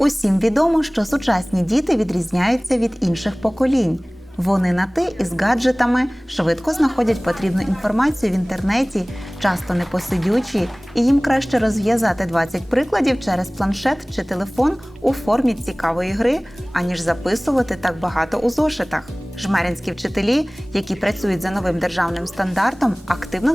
Усім відомо, що сучасні діти відрізняються від інших поколінь. Вони на ти із гаджетами швидко знаходять потрібну інформацію в інтернеті, часто непосидючі, і їм краще розв'язати 20 прикладів через планшет чи телефон у формі цікавої гри, аніж записувати так багато у зошитах. Жмеринські вчителі, які працюють за новим державним стандартом, активно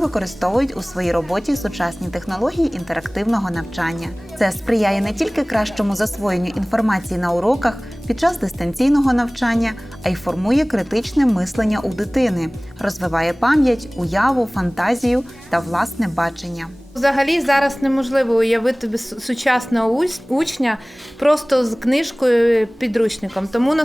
використовують у своїй роботі сучасні технології інтерактивного навчання. Це сприяє не тільки кращому засвоєнню інформації на уроках під час дистанційного навчання, а й формує критичне мислення у дитини, розвиває пам'ять, уяву, фантазію та власне бачення. Взагалі зараз неможливо уявити сучасного учня просто з книжкою підручником. Тому на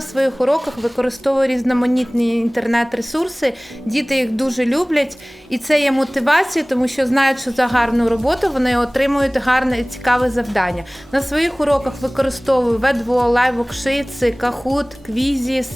своїх уроках використовую різноманітні інтернет-ресурси. Діти їх дуже люблять, і це є мотивацією, тому що знають, що за гарну роботу вони отримують гарне і цікаве завдання. На своїх уроках використовую Ведво, Лайвокшици, Кахут, Квізіс.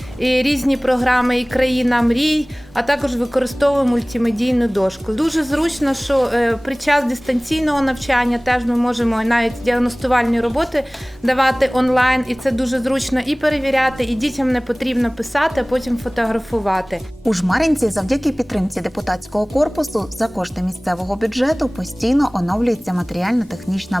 І різні програми і країна мрій, а також використовую мультимедійну дошку. Дуже зручно, що е, під час дистанційного навчання теж ми можемо навіть діагностувальні роботи давати онлайн, і це дуже зручно і перевіряти, і дітям не потрібно писати, а потім фотографувати. У Жмеринці завдяки підтримці депутатського корпусу за кошти місцевого бюджету постійно оновлюється матеріально-технічна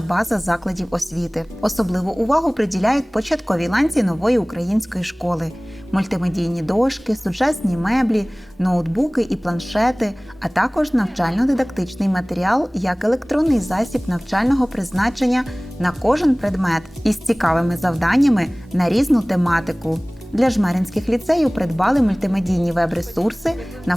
база закладів освіти. Особливу увагу приділяють початковій ланці нової української школи. Мультимедійні дошки, сучасні меблі, ноутбуки і планшети, а також навчально-дидактичний матеріал як електронний засіб навчального призначення на кожен предмет із цікавими завданнями на різну тематику. Для жмеринських ліцеїв придбали мультимедійні веб-ресурси на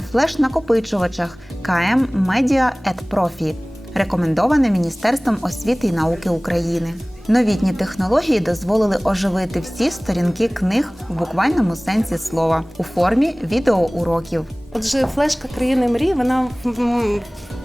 флеш-накопичувачах КМ Media et Profi, рекомендоване Міністерством освіти і науки України. Новітні технології дозволили оживити всі сторінки книг в буквальному сенсі слова у формі відеоуроків. Отже, флешка країни мрій вона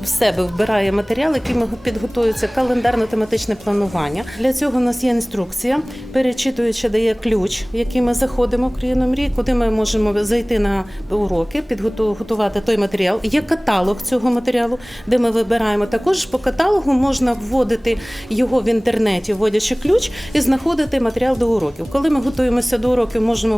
в себе вбирає матеріал, яким підготується календарно-тематичне планування. Для цього у нас є інструкція. Перечитуючи, дає ключ, який ми заходимо в країну мрій, куди ми можемо зайти на уроки, підготувати той матеріал. Є каталог цього матеріалу, де ми вибираємо. Також по каталогу можна вводити його в інтернеті, вводячи ключ, і знаходити матеріал до уроків. Коли ми готуємося до уроків, можемо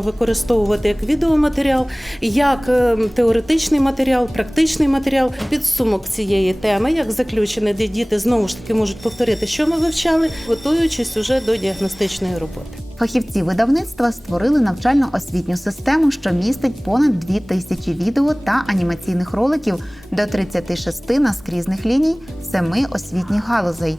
використовувати як відеоматеріал, як е, теоретичний матеріал, практичний матеріал, підсумок цієї теми, як заключене, де діти знову ж таки можуть повторити, що ми вивчали, готуючись уже до діагностичної роботи. Фахівці видавництва створили навчально-освітню систему, що містить понад 2 тисячі відео та анімаційних роликів до 36 наскрізних ліній семи освітніх галузей.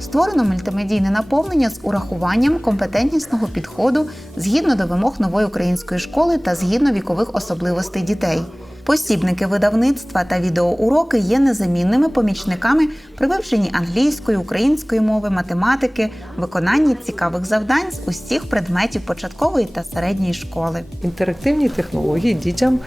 Створено мультимедійне наповнення з урахуванням компетентнісного підходу згідно до вимог нової української школи та згідно вікових особливостей дітей. Посібники видавництва та відеоуроки є незамінними помічниками при вивченні англійської, української мови, математики, виконанні цікавих завдань з усіх предметів початкової та середньої школи. Інтерактивні технології дітям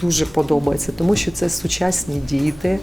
дуже подобаються, тому що це сучасні діти.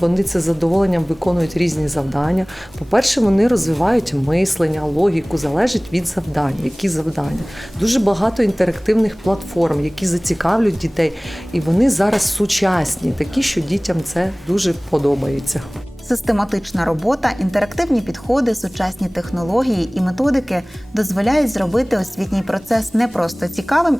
Вони це з задоволенням виконують різні завдання. По-перше, вони розвивають мислення, логіку, залежить від завдань. Які завдання? Дуже багато інтерактивних платформ, які зацікавлюють дітей, і вони зараз сучасні, такі, що дітям це дуже подобається. Систематична робота, інтерактивні підходи, сучасні технології і методики дозволяють зробити освітній процес не просто цікавим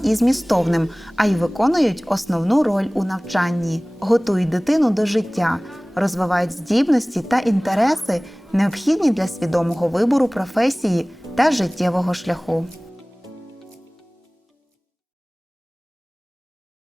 і змістовним, а й виконують основну роль у навчанні, готують дитину до життя, розвивають здібності та інтереси, необхідні для свідомого вибору професії та життєвого шляху.